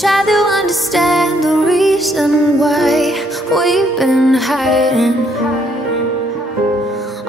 try to understand the reason why we've been hiding.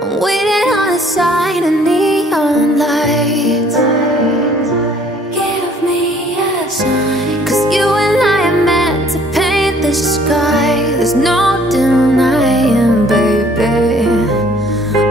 I'm waiting on a sign of neon lights. Give me a sign. Cause you and I are meant to paint the sky. There's no denying, baby.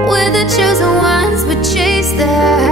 We're the chosen ones, we chase the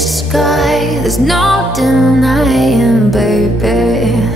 sky. There's no denying, baby.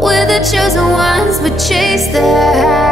We're the chosen ones, we chase the high.